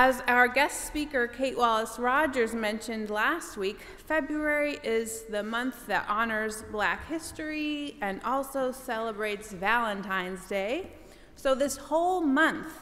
As our guest speaker, Kate Wallace Rogers, mentioned last week, February is the month that honors Black history and also celebrates Valentine's Day. So, this whole month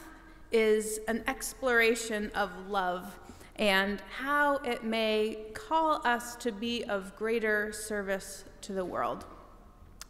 is an exploration of love and how it may call us to be of greater service to the world.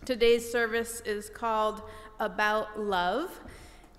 Today's service is called About Love.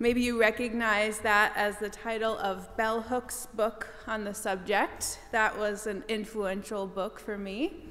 Maybe you recognize that as the title of Bell Hooks' book on the subject. That was an influential book for me.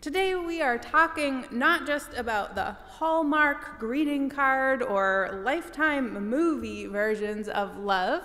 Today we are talking not just about the Hallmark greeting card or lifetime movie versions of love,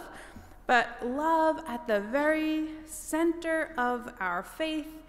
but love at the very center of our faith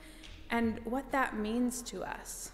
and what that means to us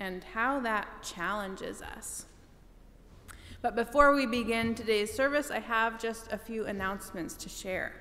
and how that challenges us. But before we begin today's service, I have just a few announcements to share.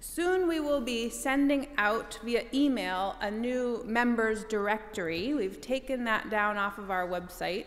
Soon we will be sending out via email a new members directory. We've taken that down off of our website.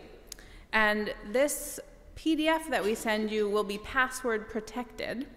And this PDF that we send you will be password protected.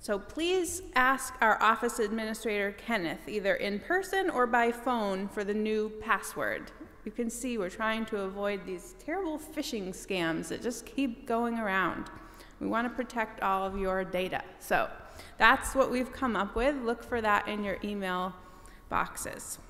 So please ask our office administrator, Kenneth, either in person or by phone for the new password. You can see we're trying to avoid these terrible phishing scams that just keep going around. We want to protect all of your data. So that's what we've come up with. Look for that in your email boxes.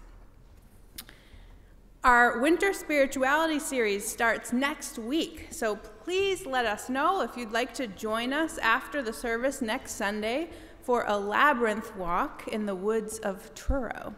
Our winter spirituality series starts next week, so please let us know if you'd like to join us after the service next Sunday for a labyrinth walk in the woods of Truro.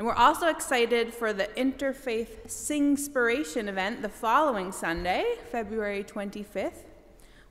And we're also excited for the Interfaith Singspiration event the following Sunday, February 25th.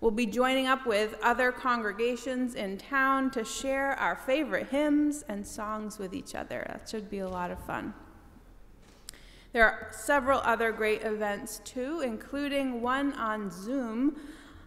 We'll be joining up with other congregations in town to share our favorite hymns and songs with each other. That should be a lot of fun. There are several other great events too, including one on Zoom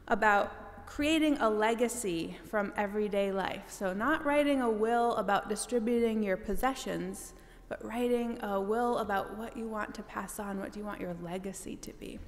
about creating a legacy from everyday life. So, not writing a will about distributing your possessions, but writing a will about what you want to pass on, what do you want your legacy to be.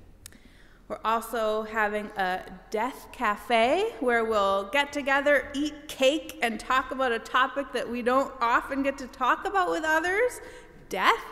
We're also having a death cafe where we'll get together, eat cake, and talk about a topic that we don't often get to talk about with others death.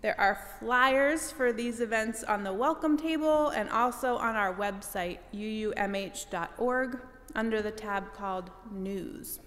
There are flyers for these events on the welcome table and also on our website, uumh.org, under the tab called News.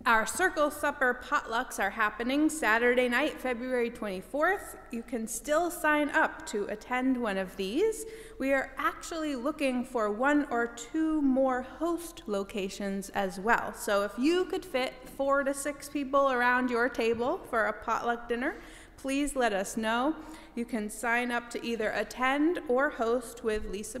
Our Circle Supper potlucks are happening Saturday night, February 24th. You can still sign up to attend one of these. We are actually looking for one or two more host locations as well. So if you could fit four to six people around your table for a potluck dinner, please let us know. You can sign up to either attend or host with Lisa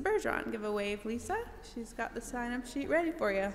Bergeron. Give a wave, Lisa. She's got the sign up sheet ready for you.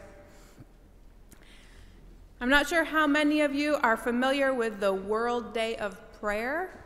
I'm not sure how many of you are familiar with the World Day of Prayer.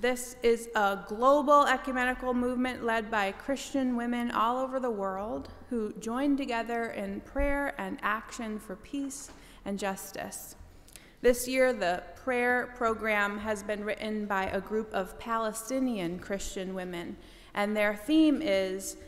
This is a global ecumenical movement led by Christian women all over the world who join together in prayer and action for peace and justice. This year, the prayer program has been written by a group of Palestinian Christian women, and their theme is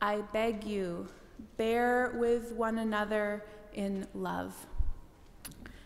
I beg you, bear with one another in love.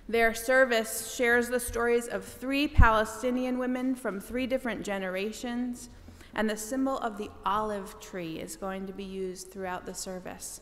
Their service shares the stories of three Palestinian women from three different generations, and the symbol of the olive tree is going to be used throughout the service.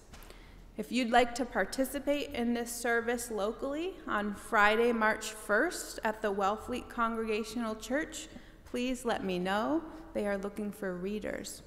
If you'd like to participate in this service locally on Friday, March 1st at the Wellfleet Congregational Church, please let me know. They are looking for readers.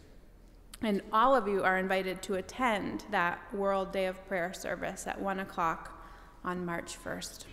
And all of you are invited to attend that World Day of Prayer service at 1 o'clock on March 1st.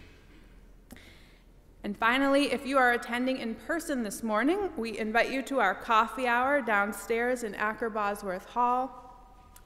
And finally, if you are attending in person this morning, we invite you to our coffee hour downstairs in Acker Bosworth Hall.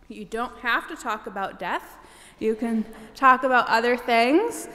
You don't have to talk about death, you can talk about other things.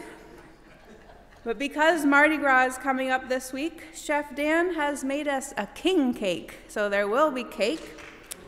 But because Mardi Gras is coming up this week, Chef Dan has made us a king cake. So there will be cake.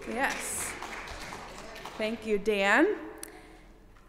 Yes. Thank you, Dan.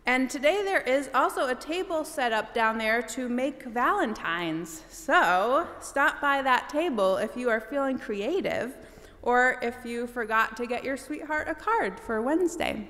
And today there is also a table set up down there to make Valentines. So stop by that table if you are feeling creative, or if you forgot to get your sweetheart a card for Wednesday.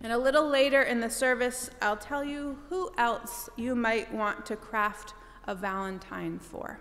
And a little later in the service, I'll tell you who else you might want to craft a Valentine for.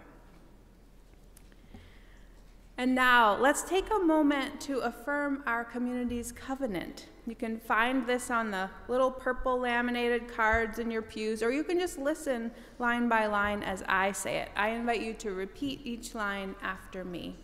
And now, let's take a moment to affirm our community's covenant. You can find this on the little purple laminated cards in your pews, or you can just listen line by line as I say it. I invite you to repeat each line after me.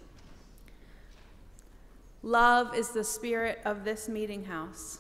Love is the spirit of this meeting house.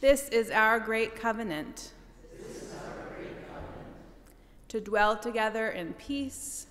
This is our great covenant. To dwell together in peace,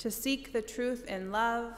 to seek the truth in love,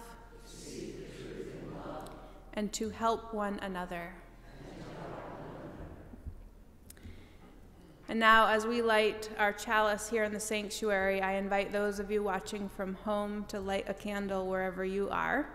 and to help one another. And now, as we light our chalice here in the sanctuary, I invite those of you watching from home to light a candle wherever you are.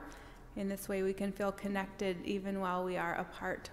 In this way, we can feel connected even while we are apart.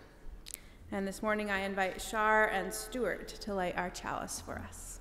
And this morning, I invite Shar and Stuart to light our chalice for us.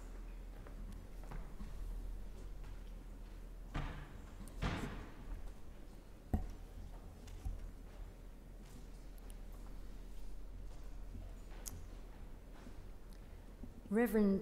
Reverend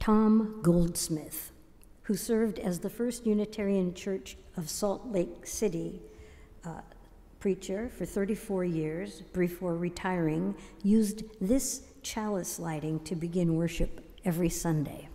Tom Goldsmith, who served as the first Unitarian Church of Salt Lake City uh, preacher for 34 years before retiring, used this chalice lighting to begin worship every Sunday.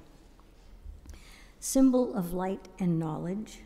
Symbol of light and knowledge,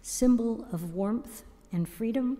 symbol of warmth and freedom,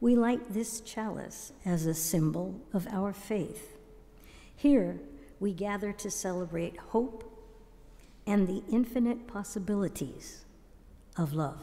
we light this chalice as a symbol of our faith. Here, we gather to celebrate hope and the infinite possibilities of love.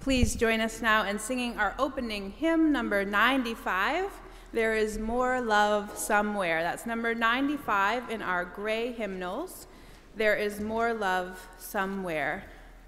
Please join us now in singing our opening hymn, number 95. There is more love somewhere. That's number 95 in our gray hymnals. There is more love somewhere.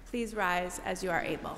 Please rise as you are able.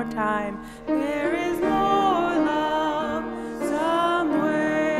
More time. There is more love somewhere.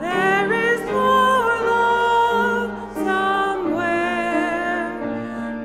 There is more love somewhere.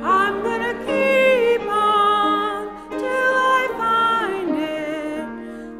I'm gonna keep on till I find it.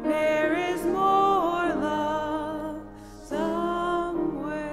There is more love somewhere.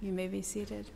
You may be seated.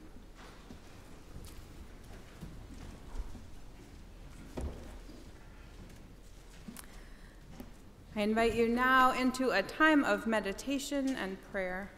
Invite you now into a time of meditation and prayer.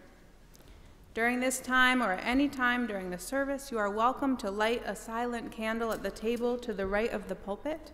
During this time or at any time during the service, you are welcome to light a silent candle at the table to the right of the pulpit,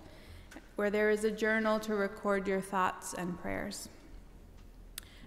where there is a journal to record your thoughts and prayers.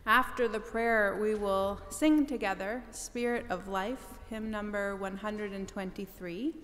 After the prayer, we will sing together Spirit of Life, hymn number 123,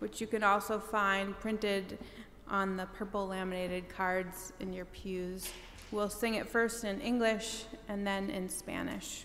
which you can also find printed on the purple laminated cards in your pews. We'll sing it first in English and then in Spanish.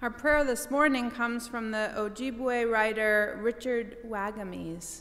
Our prayer this morning comes from the Ojibwe writer Richard Wagamese.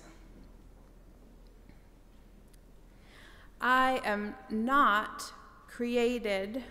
I am not created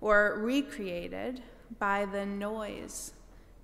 or recreated by the noise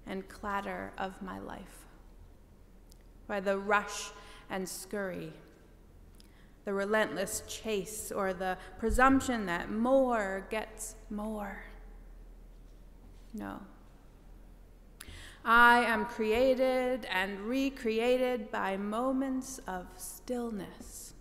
and clatter of my life, by the rush and scurry, the relentless chase, or the presumption that more gets more. No. I am created and recreated by moments of stillness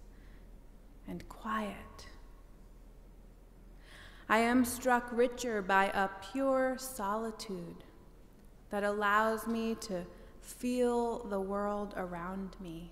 and quiet. I am struck richer by a pure solitude that allows me to feel the world around me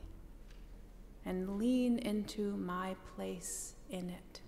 and lean into my place in it.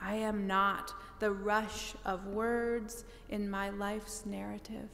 I am not the rush of words in my life's narrative.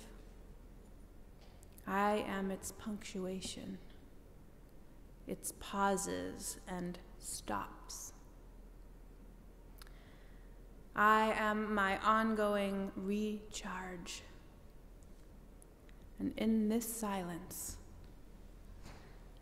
I am its punctuation, its pauses and stops. I am my ongoing recharge. And in this silence,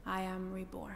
I am reborn.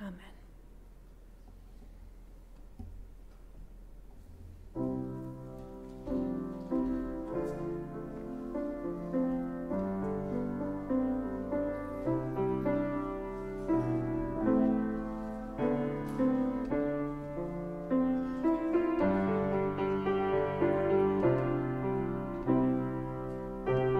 Amen.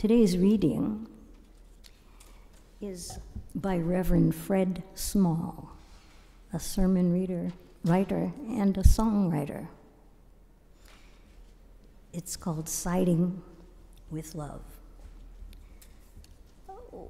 Today's reading is by Reverend Fred Small, a sermon reader, writer, and a songwriter. It's called Siding with Love.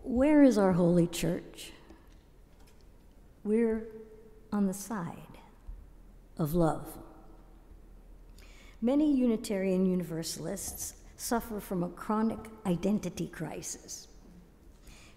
Where is our holy church? We're on the side of love. Many Unitarian Universalists suffer from a chronic identity crisis.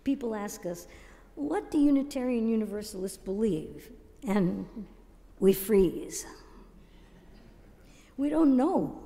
People ask us, What do Unitarian Universalists believe? And we freeze. We don't know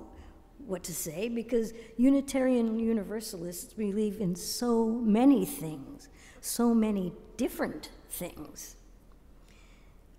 what to say because Unitarian Universalists believe in so many things, so many different things.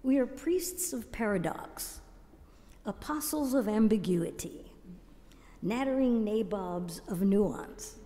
We are priests of paradox, apostles of ambiguity, nattering nabobs of nuance.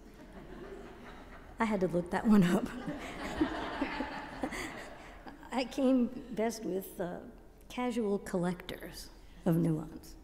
I had to look that one up. I came best with uh, casual collectors of nuance.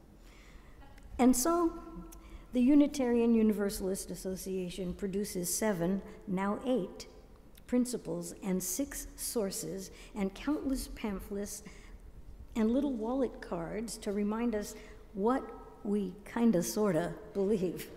And so, the Unitarian Universalist Association produces seven, now eight, principles and six sources and countless pamphlets and little wallet cards to remind us what we kind of sort of believe.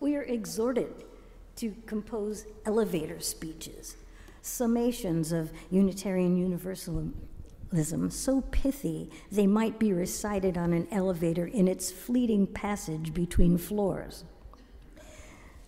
We are exhorted to compose elevator speeches, summations of Unitarian Universalism so pithy they might be recited on an elevator in its fleeting passage between floors.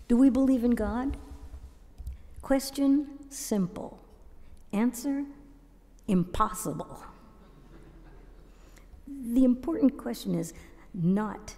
Do we believe in God? Question simple. Answer impossible. The important question is not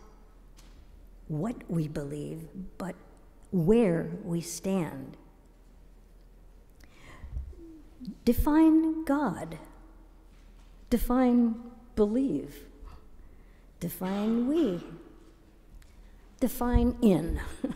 what we believe, but where we stand. Define God. Define believe. Define we. Define in.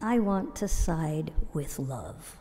I want to side with love.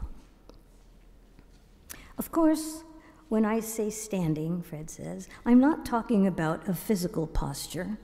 Of course, when I say standing, Fred says, I'm not talking about a physical posture.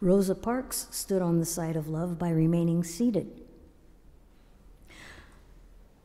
Rosa Parks stood on the side of love by remaining seated.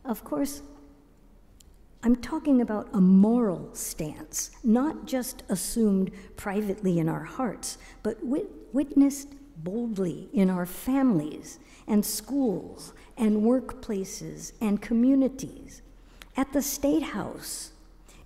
Of course, I'm talking about a moral stance, not just assumed privately in our hearts, but wit- witnessed boldly in our families and schools and workplaces and communities, at the State House,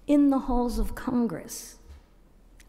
in the halls of Congress.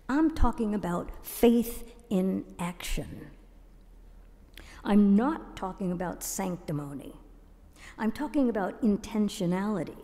I'm talking about faith in action. I'm not talking about sanctimony. I'm talking about intentionality,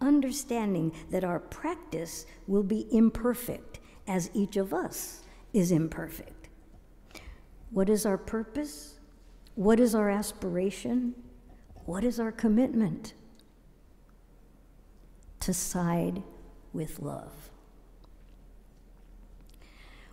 understanding that our practice will be imperfect as each of us is imperfect. What is our purpose? What is our aspiration? What is our commitment? To side with love.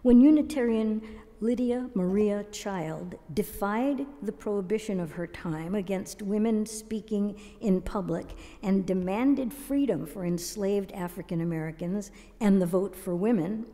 When Unitarian Lydia Maria Child defied the prohibition of her time against women speaking in public and demanded freedom for enslaved African Americans and the vote for women,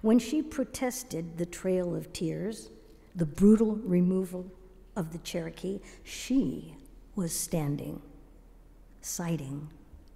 when she protested the Trail of Tears, the brutal removal of the Cherokee, she was standing, siding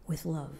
with love.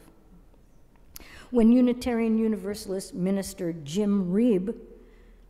When Unitarian Universalist minister Jim Reeb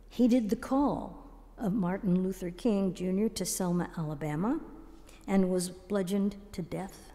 heeded the call of Martin Luther King Jr. to Selma, Alabama, and was bludgeoned to death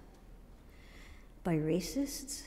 by racists,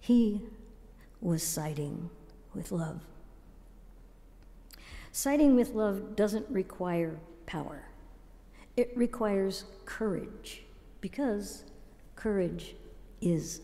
he was siding with love. Siding with love doesn't require power. It requires courage because courage is.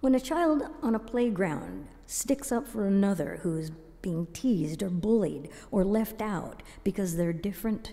When a child on a playground sticks up for another who is being teased or bullied or left out because they're different,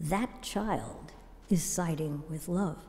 that child is siding with love.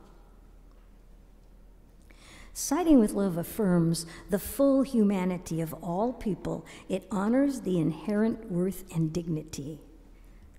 Siding with love affirms the full humanity of all people. It honors the inherent worth and dignity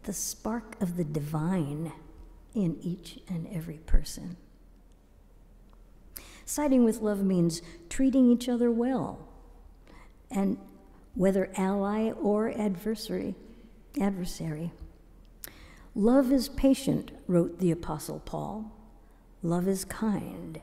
the spark of the divine in each and every person. Siding with love means treating each other well, and whether ally or adversary, adversary. Love is patient, wrote the Apostle Paul. Love is kind.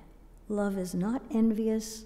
Love is not envious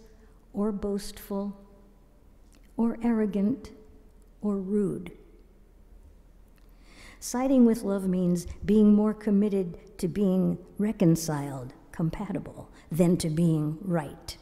or boastful or arrogant or rude. Siding with love means being more committed to being reconciled, compatible, than to being right.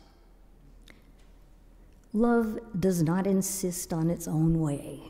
Love does not insist on its own way.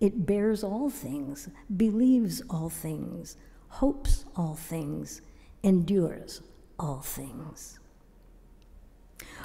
It bears all things, believes all things, hopes all things, endures all things.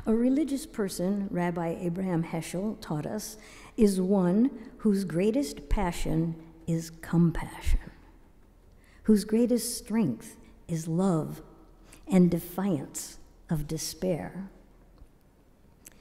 A religious person, Rabbi Abraham Heschel taught us, is one whose greatest passion is compassion, whose greatest strength is love and defiance of despair.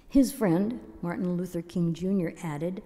His friend, Martin Luther King Jr., added,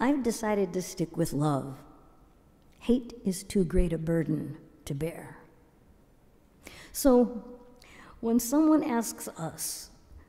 I've decided to stick with love. Hate is too great a burden to bear. So, when someone asks us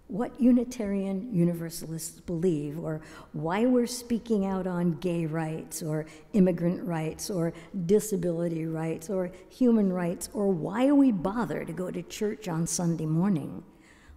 what Unitarian Universalists believe, or why we're speaking out on gay rights, or immigrant rights, or disability rights, or human rights, or why we bother to go to church on Sunday morning,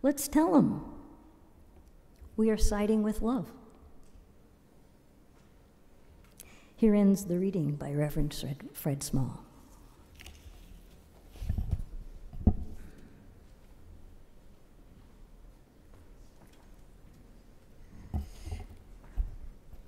let's tell them we are siding with love. Here ends the reading by Reverend Fred, Small.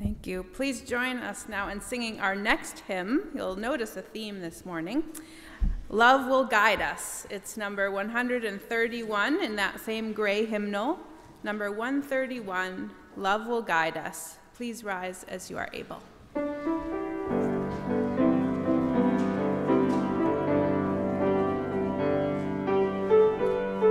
Thank you. Please join us now in singing our next hymn. You'll notice a theme this morning. Love Will Guide Us. It's number 131 in that same gray hymnal. Number 131, Love Will Guide Us. Please rise as you are able.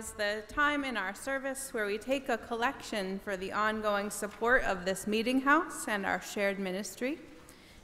Is the time in our service where we take a collection for the ongoing support of this meeting house and our shared ministry.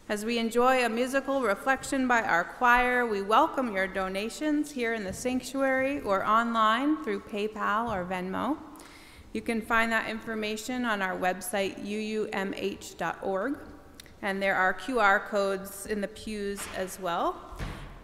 As we enjoy a musical reflection by our choir, we welcome your donations here in the sanctuary or online through PayPal or Venmo. You can find that information on our website, uumh.org, and there are QR codes in the pews as well.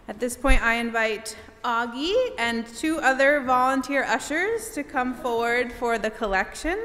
At this point, I invite Augie and two other volunteer ushers to come forward for the collection.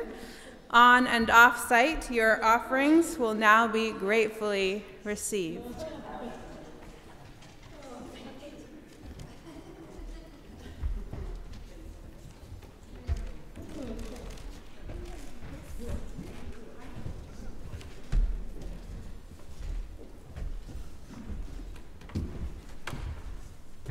On and off site, your offerings will now be gratefully received.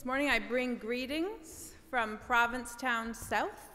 This morning I bring greetings from Provincetown South.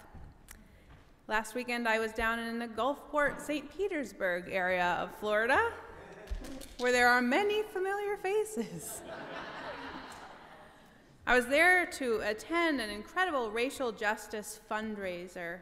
Last weekend I was down in the Gulfport, St. Petersburg area of Florida, where there are many familiar faces. I was there to attend an incredible racial justice fundraiser,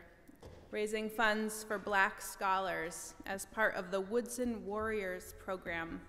raising funds for black scholars as part of the Woodson Warriors program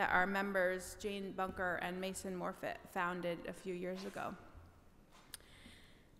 that our members, Jane Bunker and Mason Morfitt, founded a few years ago.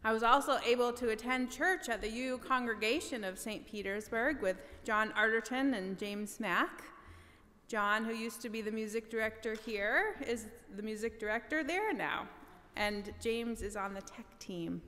I was also able to attend church at the UU congregation of St. Petersburg with John Arterton and James Mack. John, who used to be the music director here, is the music director there now, and James is on the tech team.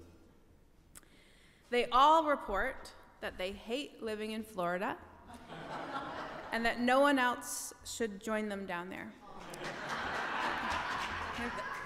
They all report that they hate living in Florida and that no one else should join them down there.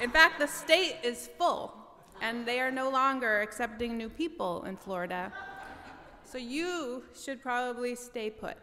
In fact, the state is full, and they are no longer accepting new people in Florida. So you should probably stay put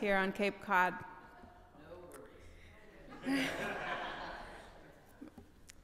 here on Cape Cod. but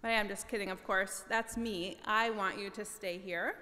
I am just kidding, of course. That's me. I want you to stay here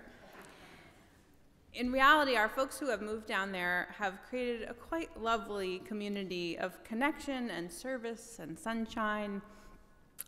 in reality, our folks who have moved down there have created a quite lovely community of connection and service and sunshine,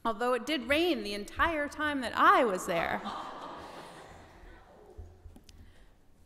although it did rain the entire time that I was there.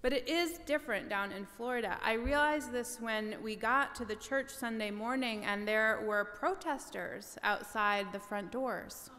But it is different down in Florida. I realized this when we got to the church Sunday morning and there were protesters outside the front doors.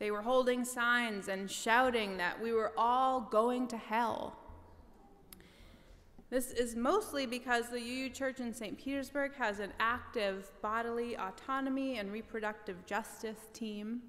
They were holding signs and shouting that we were all going to hell. This is mostly because the UU Church in St. Petersburg has an active bodily autonomy and reproductive justice team.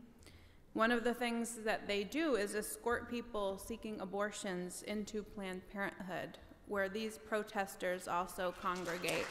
One of the things that they do is escort people seeking abortions into Planned Parenthood, where these protesters also congregate.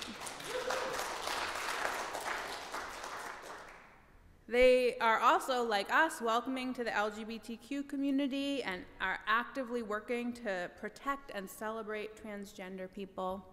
They are also, like us, welcoming to the LGBTQ community and are actively working to protect and celebrate transgender people.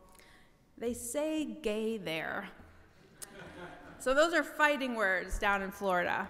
They say gay there. so those are fighting words down in Florida.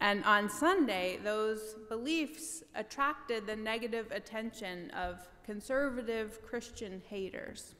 And on Sunday, those beliefs attracted the negative attention of conservative Christian haters.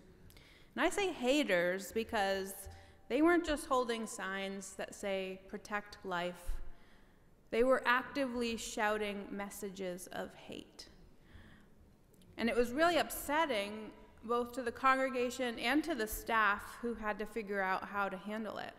And I say haters because they weren't just holding signs that say, protect life. They were actively shouting messages of hate. And it was really upsetting both to the congregation and to the staff who had to figure out how to handle it.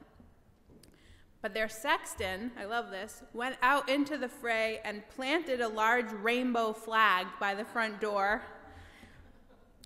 But their sexton, I love this, went out into the fray and planted a large rainbow flag by the front door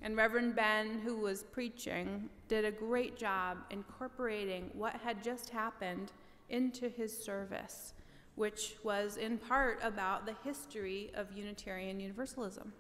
and Reverend Ben, who was preaching, did a great job incorporating what had just happened into his service, which was in part about the history of Unitarian Universalism.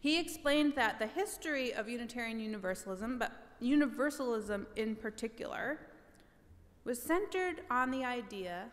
He explained that the history of Unitarian Universalism, but Universalism in particular, was centered on the idea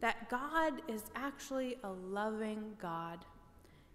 that God is actually a loving God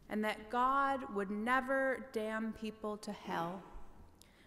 and that God would never damn people to hell,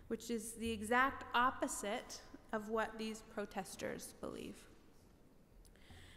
which is the exact opposite of what these protesters believe.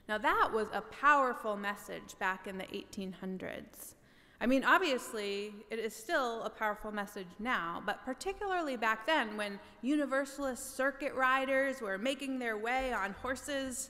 Now, that was a powerful message back in the 1800s. I mean, obviously, it is still a powerful message now, but particularly back then when Universalist circuit riders were making their way on horses,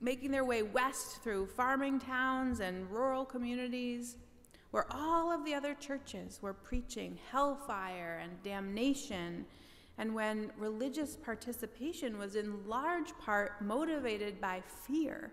making their way west through farming towns and rural communities, where all of the other churches were preaching hellfire and damnation, and when religious participation was in large part motivated by fear.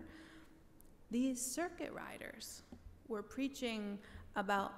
These circuit riders were preaching about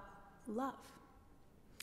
love,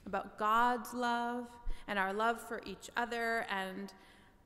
about God's love and our love for each other, and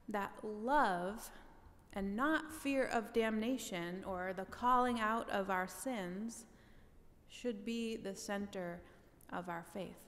that love and not fear of damnation or the calling out of our sins should be the center of our faith.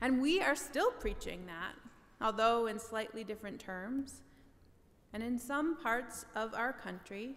And we are still preaching that, although in slightly different terms. And in some parts of our country,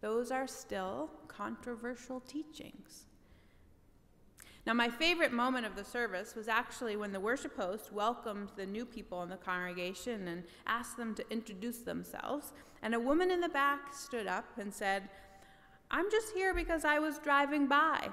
those are still controversial teachings. Now, my favorite moment of the service was actually when the worship host welcomed the new people in the congregation and asked them to introduce themselves. And a woman in the back stood up and said, I'm just here because I was driving by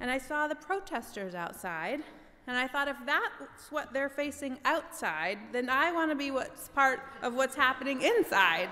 and I saw the protesters outside. And I thought, if that's what they're facing outside, then I want to be what's part of what's happening inside.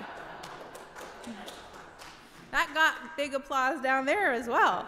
That got big applause down there as well.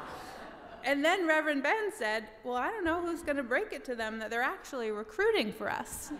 And then Reverend Ben said, Well, I don't know who's going to break it to them that they're actually recruiting for us.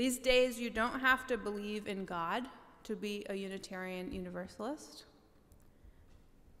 These days, you don't have to believe in God to be a Unitarian Universalist,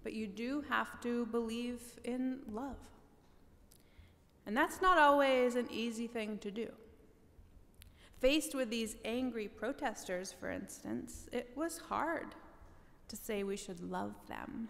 but you do have to believe in love. And that's not always an easy thing to do. Faced with these angry protesters, for instance, it was hard to say we should love them.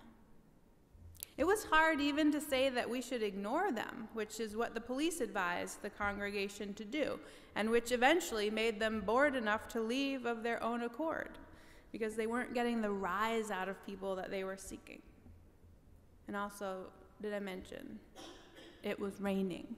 It was hard even to say that we should ignore them, which is what the police advised the congregation to do, and which eventually made them bored enough to leave of their own accord because they weren't getting the rise out of people that they were seeking. And also, did I mention, it was raining.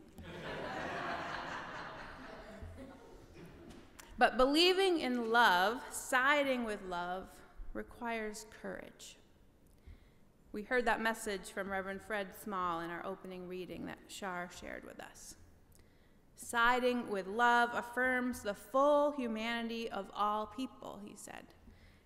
But believing in love, siding with love, requires courage. We heard that message from Reverend Fred Small in our opening reading that Shar shared with us. Siding with love affirms the full humanity of all people, he said.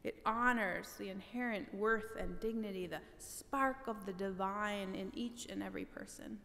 It honors the inherent worth and dignity, the spark of the divine in each and every person.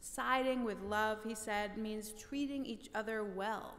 Siding with love, he said, means treating each other well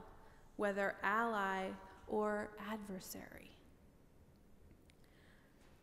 whether ally or adversary.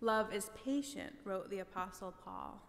Love is patient, wrote the Apostle Paul.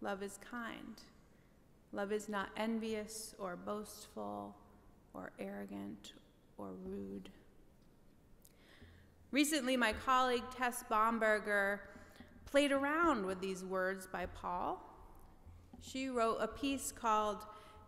Love is kind. Love is not envious or boastful or arrogant or rude. Recently, my colleague Tess Baumberger played around with these words by Paul. She wrote a piece called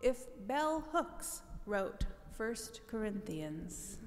If Bell Hooks Wrote 1 Corinthians.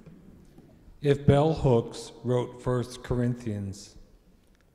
If Bell Hooks wrote 1 Corinthians,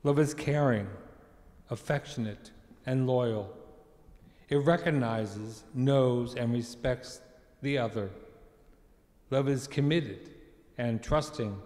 love is caring, affectionate, and loyal. It recognizes, knows, and respects the other. Love is committed and trusting.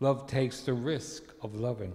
Love takes the risk of loving.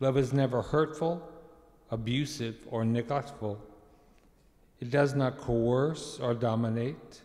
Love is never hurtful, abusive, or neglectful. It does not coerce or dominate.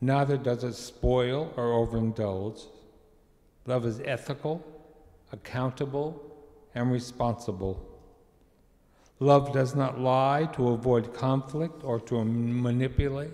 Neither does it spoil or overindulge. Love is ethical, accountable, and responsible. Love does not lie to avoid conflict or to manipulate.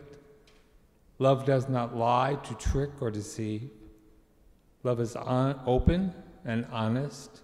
Love does not lie to trick or deceive. Love is on, open and honest,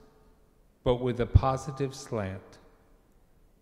but with a positive slant.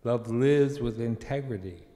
Love lives with integrity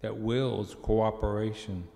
that wills cooperation.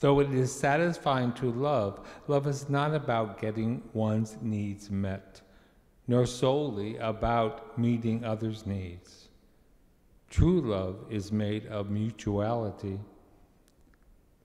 Though it is satisfying to love, love is not about getting one's needs met, nor solely about meeting others' needs. True love is made of mutuality.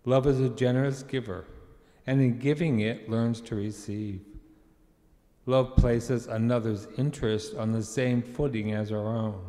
Love is a generous giver, and in giving it learns to receive. Love places another's interest on the same footing as our own.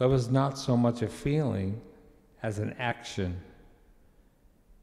Love is not so much a feeling as an action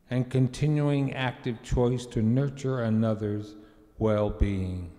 and continuing active choice to nurture another's well being.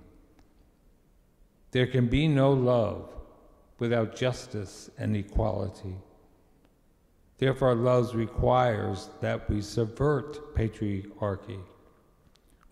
There can be no love without justice and equality. Therefore, love requires that we subvert patriarchy,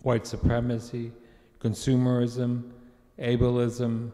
white supremacy, consumerism, ableism,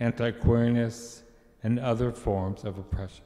anti queerness, and other forms of oppression.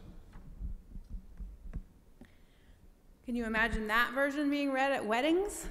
Can you imagine that version being read at weddings?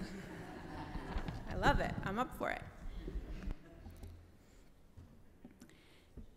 I love it. I'm up for it.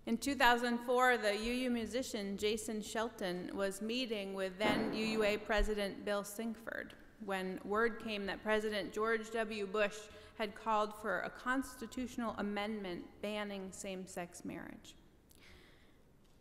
In 2004, the UU musician Jason Shelton was meeting with then UUA President Bill Sinkford when word came that President George W. Bush had called for a constitutional amendment banning same sex marriage.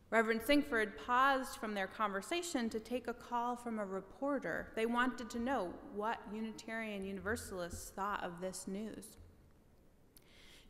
Reverend Sinkford paused from their conversation to take a call from a reporter. They wanted to know what Unitarian Universalists thought of this news.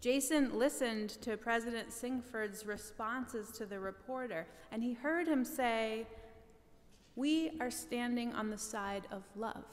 Jason listened to President Sinkford's responses to the reporter, and he heard him say, We are standing on the side of love.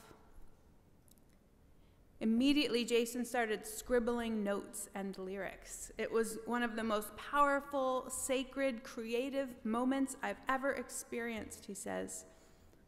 Immediately, Jason started scribbling notes and lyrics. It was one of the most powerful, sacred, creative moments I've ever experienced, he says.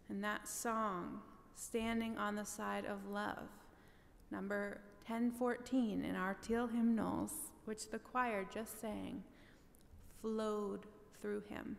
And that song, Standing on the Side of Love, number 1014 in our teal hymnals, which the choir just sang, flowed through him.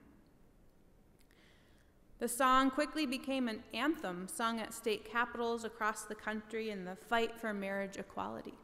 The song quickly became an anthem sung at state capitals across the country in the fight for marriage equality.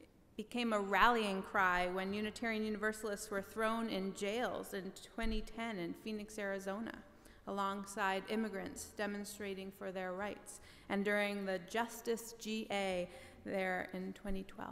It became a rallying cry when Unitarian Universalists were thrown in jails in 2010 in Phoenix, Arizona, alongside immigrants demonstrating for their rights, and during the Justice GA there in 2012.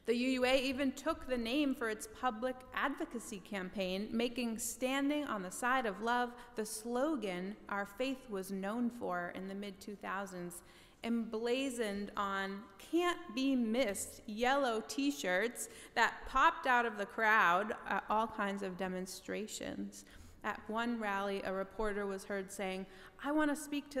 The UUA even took the name for its public advocacy campaign, making Standing on the Side of Love the slogan our faith was known for in the mid 2000s, emblazoned on can't be missed yellow t shirts that popped out of the crowd at all kinds of demonstrations. At one rally, a reporter was heard saying, I want to speak to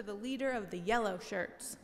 the leader of the yellow shirts.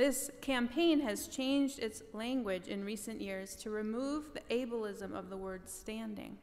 This campaign has changed its language in recent years to remove the ableism of the word standing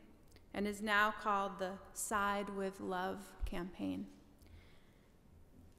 and is now called the Side with Love campaign.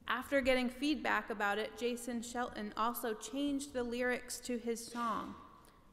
After getting feedback about it, Jason Shelton also changed the lyrics to his song,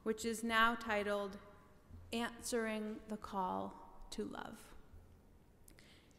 which is now titled Answering the Call to Love.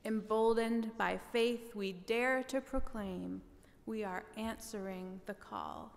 Emboldened by faith, we dare to proclaim we are answering the call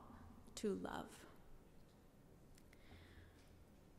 to love.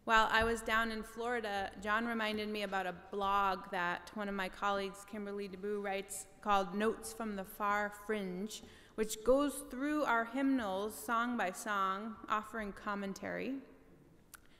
While I was down in Florida, John reminded me about a blog that one of my colleagues, Kimberly Debus, writes called Notes from the Far Fringe, which goes through our hymnals song by song, offering commentary.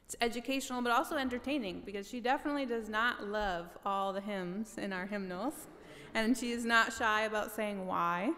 It's educational but also entertaining because she definitely does not love all the hymns in our hymnals, and she is not shy about saying why.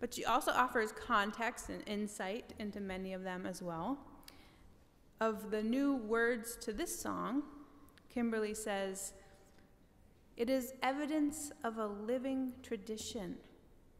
But she also offers context and insight into many of them as well. Of the new words to this song, Kimberly says, It is evidence of a living tradition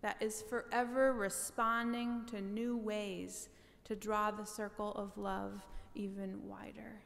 that is forever responding to new ways to draw the circle of love even wider.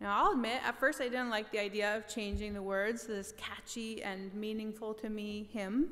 Now, I'll admit, at first I didn't like the idea of changing the words to this catchy and meaningful to me hymn.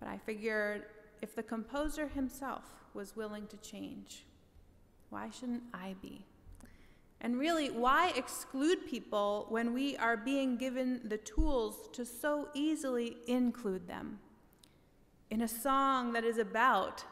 But I figured if the composer himself was willing to change, why shouldn't I be? And really, why exclude people when we are being given the tools to so easily include them in a song that is about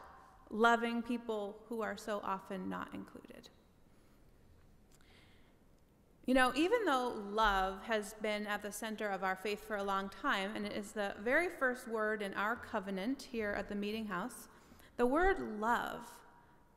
loving people who are so often not included? You know, even though love has been at the center of our faith for a long time, and it is the very first word in our covenant here at the meeting house, the word love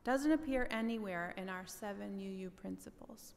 doesn't appear anywhere in our seven UU principles.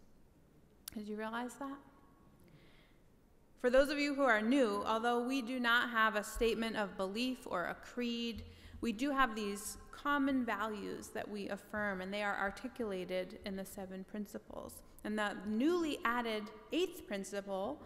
Did you realize that? For those of you who are new, although we do not have a statement of belief or a creed, we do have these common values that we affirm, and they are articulated in the seven principles. And the newly added eighth principle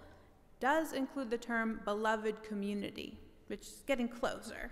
does include the term beloved community, which is getting closer.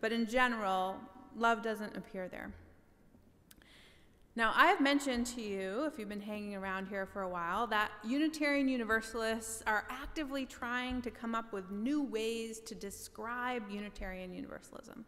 But in general, love doesn't appear there. Now, I have mentioned to you, if you've been hanging around here for a while, that Unitarian Universalists are actively trying to come up with new ways to describe Unitarian Universalism.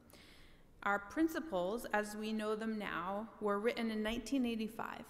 Our principles, as we know them now, were written in 1985,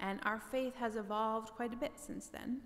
and our faith has evolved quite a bit since then.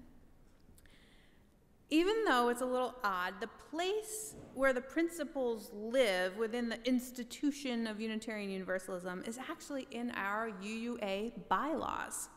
Even though it's a little odd, the place where the principles live within the institution of Unitarian Universalism is actually in our UUA bylaws.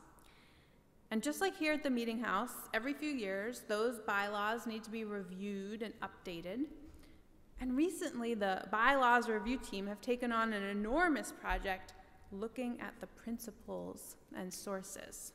And just like here at the Meeting House, every few years, those bylaws need to be reviewed and updated. And recently, the bylaws review team have taken on an enormous project looking at the principles and sources.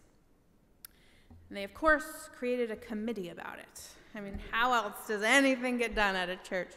And they, of course, created a committee about it. I mean, how else does anything get done at a church?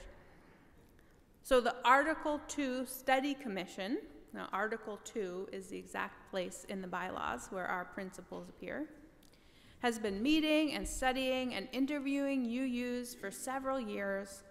So, the Article 2 Study Commission, now, Article 2 is the exact place in the bylaws where our principles appear, has been meeting and studying and interviewing UUs for several years.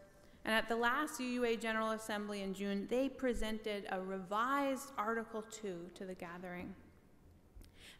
And at the last UUA General Assembly in June, they presented a revised Article 2 to the gathering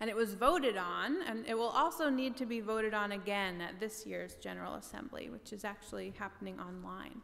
and it was voted on, and it will also need to be voted on again at this year's General Assembly, which is actually happening online.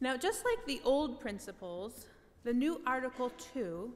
Now, just like the old principles, the new Article 2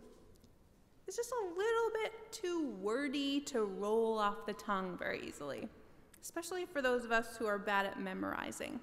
is just a little bit too wordy to roll off the tongue very easily, especially for those of us who are bad at memorizing.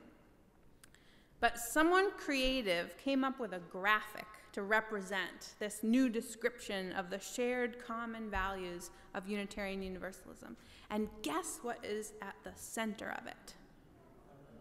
But someone creative came up with a graphic to represent this new description of the shared common values of Unitarian Universalism. And guess what is at the center of it?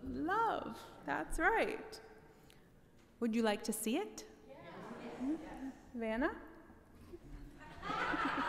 Love. That's right. Would you like to see it? Yeah. Mm-hmm. Vanna?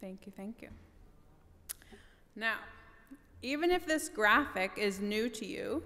thank you, thank you. Now, even if this graphic is new to you,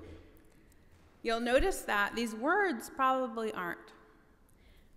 you'll notice that these words probably aren't.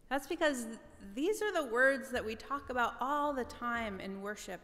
That's because these are the words that we talk about all the time in worship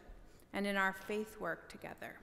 and in our faith work together.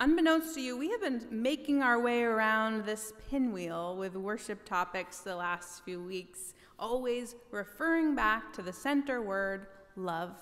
Unbeknownst to you, we have been making our way around this pinwheel with worship topics the last few weeks, always referring back to the center word, love.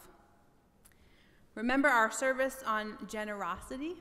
Remember our service on generosity?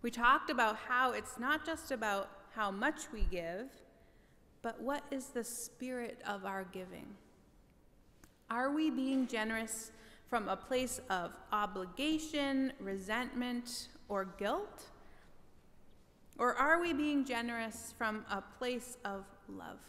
We talked about how it's not just about how much we give, but what is the spirit of our giving? Are we being generous from a place of obligation, resentment, or guilt? Or are we being generous from a place of love?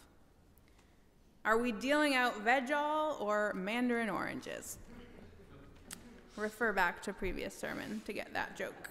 Are we dealing out veggie or mandarin oranges? Refer back to previous sermon to get that joke.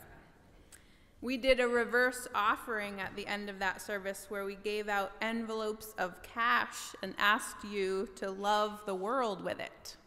We did a reverse offering at the end of that service where we gave out envelopes of cash and asked you to love the world with it.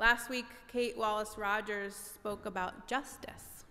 Last week, Kate Wallace Rogers spoke about justice.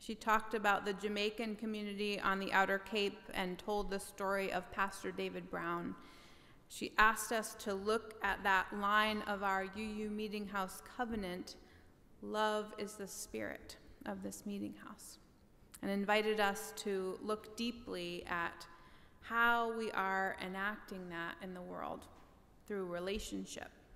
She talked about the Jamaican community on the Outer Cape and told the story of Pastor David Brown. She asked us to look at that line of our UU Meeting House covenant love is the spirit of this meeting house, and invited us to look deeply at how we are enacting that in the world through relationship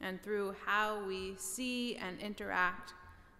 and through how we see and interact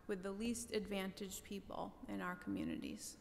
with the least advantaged people in our communities.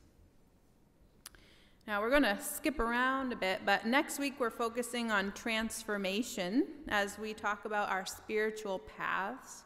Now, we're going to skip around a bit, but next week we're focusing on transformation as we talk about our spiritual paths.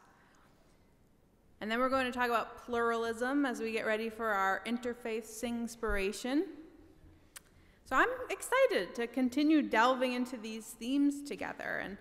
And then we're going to talk about pluralism as we get ready for our interfaith singspiration. So I'm excited to continue delving into these themes together and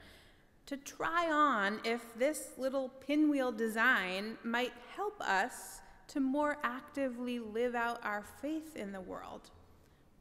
to try on if this little pinwheel design might help us to more actively live out our faith in the world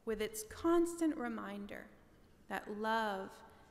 with its constant reminder that love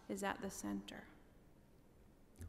is at the center.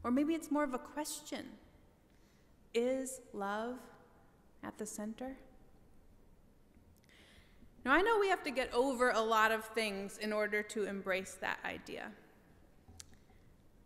Or maybe it's more of a question Is love at the center? Now, I know we have to get over a lot of things in order to embrace that idea.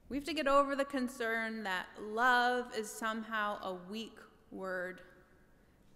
We have to get over the concern that love is somehow a weak word,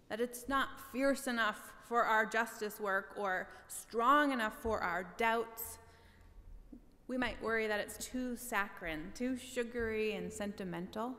that it's not fierce enough for our justice work or strong enough for our doubts. We might worry that it's too saccharine, too sugary and sentimental.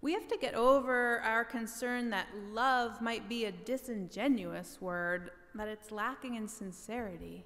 We have to get over our concern that love might be a disingenuous word, that it's lacking in sincerity.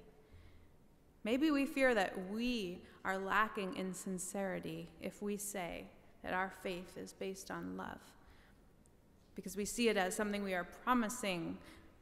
Maybe we fear that we are lacking in sincerity if we say that our faith is based on love, because we see it as something we are promising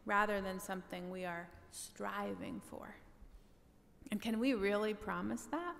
rather than something we are striving for. And can we really promise that?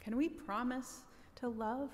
Can we promise to love?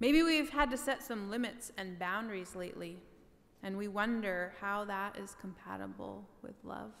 Maybe we've had to set some limits and boundaries lately, and we wonder how that is compatible with love.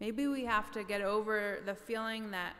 Maybe we have to get over the feeling that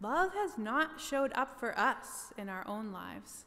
love has not showed up for us in our own lives.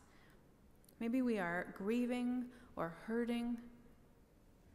Maybe we are grieving or hurting.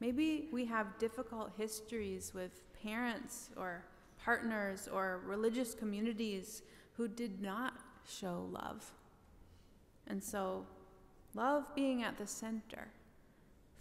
Maybe we have difficult histories with parents or partners or religious communities who did not show love. And so, love being at the center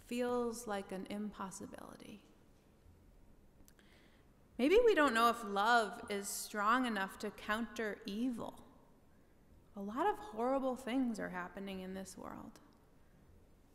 feels like an impossibility. Maybe we don't know if love is strong enough to counter evil. A lot of horrible things are happening in this world.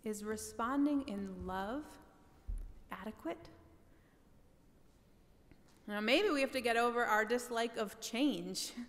Is responding in love adequate? Now, maybe we have to get over our dislike of change.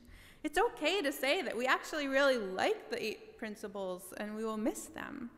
It's okay to say that we actually really like the eight principles and we will miss them.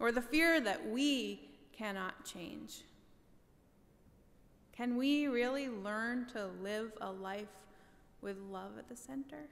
Or the fear that we cannot change. Can we really learn to live a life with love at the center?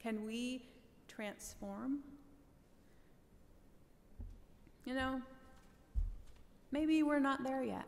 Can we transform? You know, maybe we're not there yet.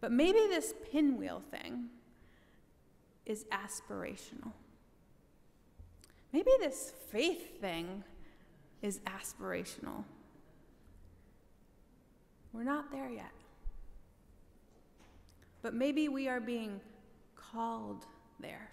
But maybe this pinwheel thing is aspirational. Maybe this faith thing is aspirational. We're not there yet. But maybe we are being called there.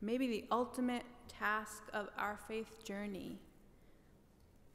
Maybe the ultimate task of our faith journey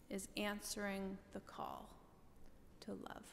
is answering the call to love.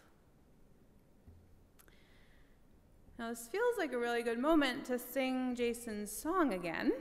Now, this feels like a really good moment to sing Jason's song again,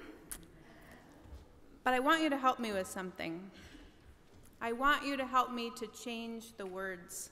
but I want you to help me with something. I want you to help me to change the words.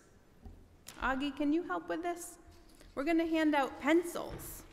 Augie, can you help with this? We're going to hand out pencils.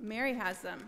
Mary has them.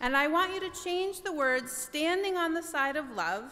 And I want you to change the words standing on the side of love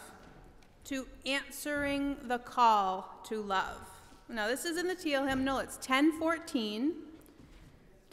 to answering the call to love. Now, this is in the Teal hymnal, it's 1014.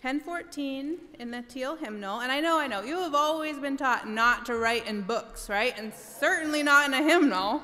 1014 in the Teal hymnal, and I know, I know, you have always been taught not to write in books, right? And certainly not in a hymnal.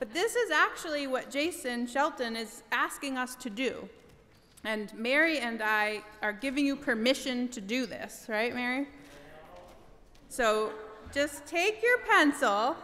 But this is actually what Jason Shelton is asking us to do. And Mary and I are giving you permission to do this, right, Mary? So just take your pencil.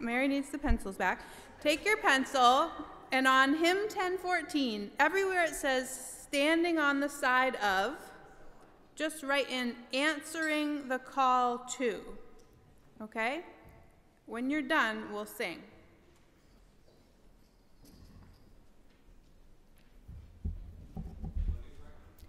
Mary needs the pencils back. Take your pencil and on hymn 1014, everywhere it says standing on the side of, just write in answering the call to. Okay? When you're done, we'll sing.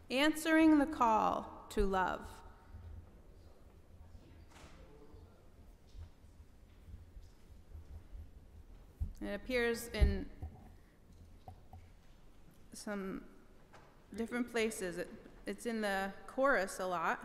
Answering the call to love. It appears in some different places. It, it's in the chorus a lot.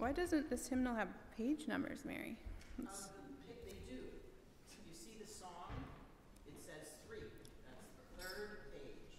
Why doesn't this hymnal have page numbers, Mary? Um, Pick- They do. You see the song? It says three. That's the third page.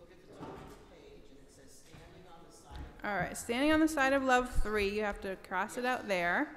Look at the top of the page and it says standing on the side of All right, standing on the side of love three, you have to cross it out there.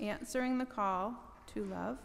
Answering the call to love.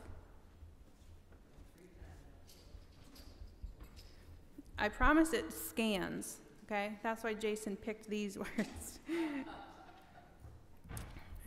I promise it scans, okay? That's why Jason picked these words.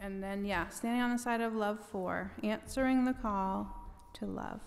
and then, yeah, standing on the side of love for, answering the call to love.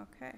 Okay.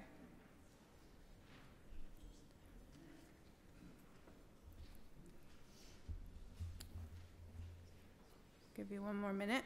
Give you one more minute.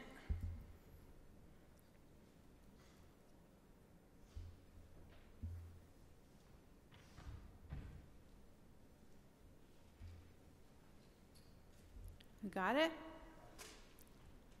Got it?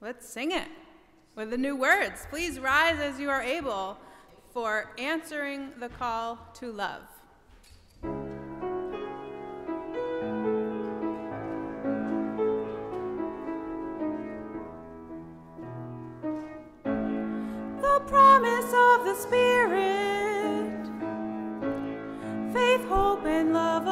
Let's sing it with the new words. Please rise as you are able for answering the call to love.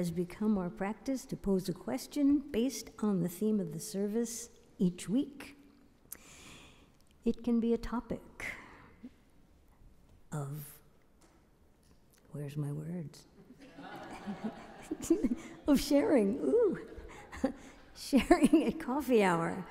Has become our practice to pose a question based on the theme of the service each week. It can be a topic of, where's my words? of sharing, ooh, sharing at coffee hour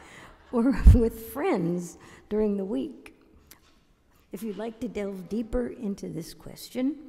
or with friends during the week. If you'd like to delve deeper into this question,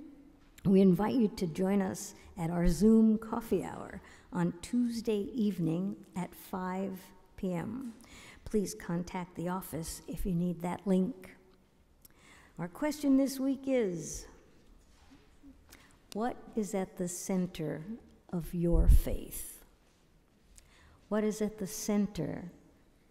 we invite you to join us at our Zoom coffee hour on Tuesday evening at 5 p.m. Please contact the office if you need that link. Our question this week is What is at the center of your faith? What is at the center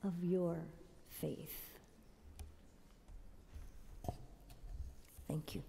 of your faith? Thank you.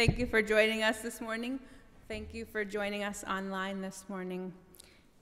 Thank you for joining us this morning. Thank you for joining us online this morning.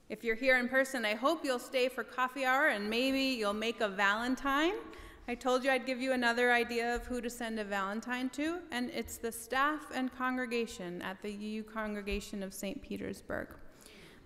If you're here in person, I hope you'll stay for coffee hour and maybe you'll make a Valentine. I told you I'd give you another idea of who to send a Valentine to, and it's the staff and congregation at the UU Congregation of St. Petersburg,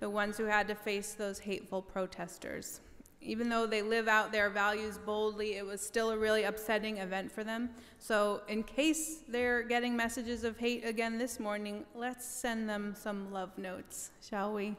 the ones who had to face those hateful protesters. Even though they live out their values boldly, it was still a really upsetting event for them. So, in case they're getting messages of hate again this morning, let's send them some love notes, shall we?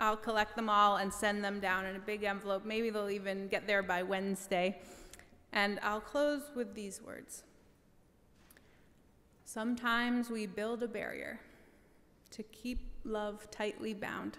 I'll collect them all and send them down in a big envelope. Maybe they'll even get there by Wednesday. And I'll close with these words Sometimes we build a barrier to keep love tightly bound.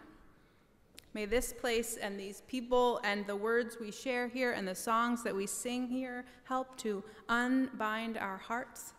May this place and these people and the words we share here and the songs that we sing here help to unbind our hearts,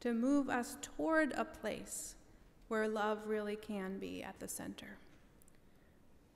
to move us toward a place where love really can be at the center.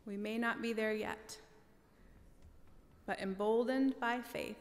We may not be there yet, but emboldened by faith,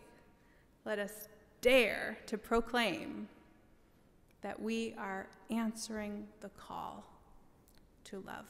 let us dare to proclaim that we are answering the call to love.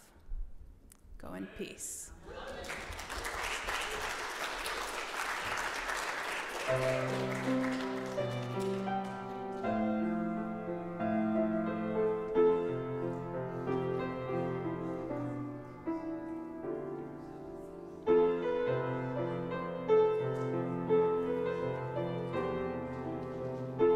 Go in peace.